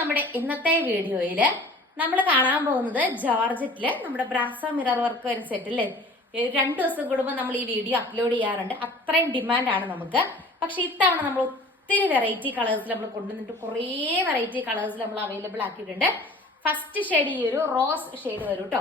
നമ്മുടെ ഇന്നത്തെ വീഡിയോയിൽ നമ്മൾ കാണാൻ പോകുന്നത് ജോർജറ്റിൽ നമ്മുടെ ബ്രാസ മിറർ വർക്ക് വരുന്ന സെറ്റ് അല്ലേ? ഏ, രണ്ടു ദിവസം കൂടുമ്പോൾ നമ്മൾ ഈ വീഡിയോ അപ്ലോഡ് ചെയ്യാറുണ്ട്. അത്രയും ആണ് നമുക്ക്. പക്ഷെ ഇത്തവണ നമ്മൾ ഒത്തിരി വെറൈറ്റി കളേഴ്സിൽ നമ്മൾ കൊണ്ടുവന്നിട്ട് കുറേ വെറൈറ്റി കളേഴ്സിൽ നമ്മൾ അവൈലബിൾ ആക്കിയിട്ടുണ്ട്. ഫസ്റ്റ് ഷെയ്ഡ് ഈ ഒരു റോസ് ഷെയ്ഡ് വരും കേട്ടോ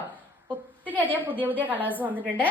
ഒത്തിരി അധികം പുതിയ പുതിയ കളേഴ്സ് വന്നിട്ടുണ്ട്.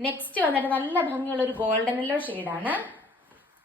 നെക്സ്റ്റ് വന്നിട്ട് നല്ല ഭംഗിയുള്ള ഒരു ഗോൾഡൻ യെല്ലോ ഷെയ്ഡാണ്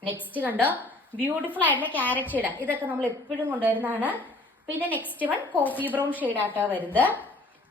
നെക്സ്റ്റ് കണ്ടോ? ബ്യൂട്ടിഫുൾ ആയിട്ടുള്ള ക്യാരറ്റ് ഷെയ്ഡ് ഇതൊക്കെ നമ്മൾ എപ്പോഴും കൊണ്ടുവരുന്നതാണ്. പിന്നെ next one coffee brown shade ആട്ടോ വരുന്നത്.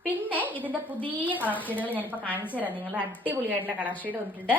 പിന്നെ ഇതിന്റെ പുതിയ കളർ ഷെയ്ഡുകൾ ഞാനിപ്പോൾ കാണിച്ചു തരാം. നിങ്ങൾ അടിപൊളിയായിട്ടുള്ള കളർ ഷെയ്ഡ് വന്നിട്ടുണ്ട്.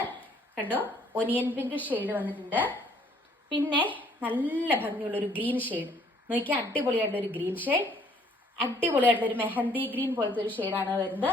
കണ്ടോ? ഒനിയൻ പിങ്ക് ഷെയ്ഡ് വന്നിട്ടുണ്ട്. പിന്നെ നല്ല ഭംഗിയുള്ള ഒരു ഗ്രീൻ ഷെയ്ഡ് നോക്കിയാൽ അടിപൊളിയായിട്ടുള്ള ഒരു ഗ്രീൻ ഷെയ്ഡ് അടിപൊളിയായിട്ടുള്ള ഒരു മെഹന്തി ഗ്രീൻ പോലത്തെ ഒരു ഷെയ്ഡാണ് വരുന്നത്.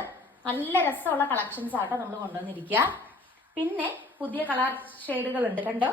നല്ല രസമുള്ള കളക്ഷൻസ് ആട്ടോ നമ്മൾ കൊണ്ടുവന്നിരിക്കുക. പിന്നെ പുതിയ കളർ ഷെയ്ഡുകൾ ഉണ്ട് കണ്ടോ?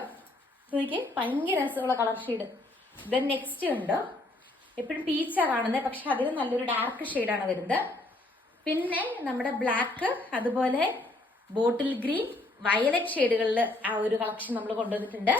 നോക്കി ഭയങ്കര രസമുള്ള കളർ ഷെയ്ഡ് ദെൻ നെക്സ്റ്റ് ഉണ്ടോ എപ്പോഴും പീച്ചാ കാണുന്നത് പക്ഷെ അതിൽ നല്ലൊരു ഡാർക്ക് ഷെയ്ഡാണ് വരുന്നത്. പിന്നെ നമ്മുടെ ബ്ലാക്ക് അതുപോലെ ബോട്ടിൽ ഗ്രീൻ വയലറ്റ് ഷെയ്ഡുകളിൽ ആ ഒരു കളക്ഷൻ നമ്മൾ കൊണ്ടുവന്നിട്ടുണ്ട്.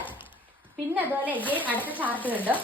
പിന്നെ അതുപോലെ again അടുത്ത ചാർട്ട് കണ്ടോ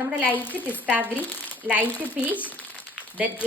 നമ്മുടെ light pista green light peach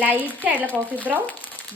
light ആയിട്ടുള്ള കോഫി ബ്രൗൺ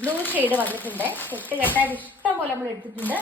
ബ്ലൂ ഷെയ്ഡ് വന്നിട്ടുണ്ട്. കെട്ട് കെട്ടാൻ ഇഷ്ടം പോലെ നമ്മൾ എടുത്തിട്ടുണ്ട്.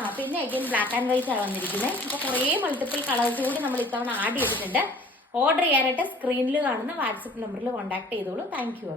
ആ പിന്നെ എഗെയിൻ ബ്ലാക്ക് ആൻഡ് വൈറ്റ് ആണ് വന്നിരിക്കുന്നത്. അപ്പോൾ കുറേ മൾട്ടിപ്പിൾ കളേഴ്സ് കൂടി നമ്മൾ ഇത്തവണ ആഡ് ചെയ്തിട്ടുണ്ട്. ഓർഡർ ചെയ്യാനായിട്ട് സ്ക്രീനിൽ കാണുന്ന വാട്സപ്പ് നമ്പറിൽ കോൺടാക്ട് ചെയ്തോളൂ. Thank you.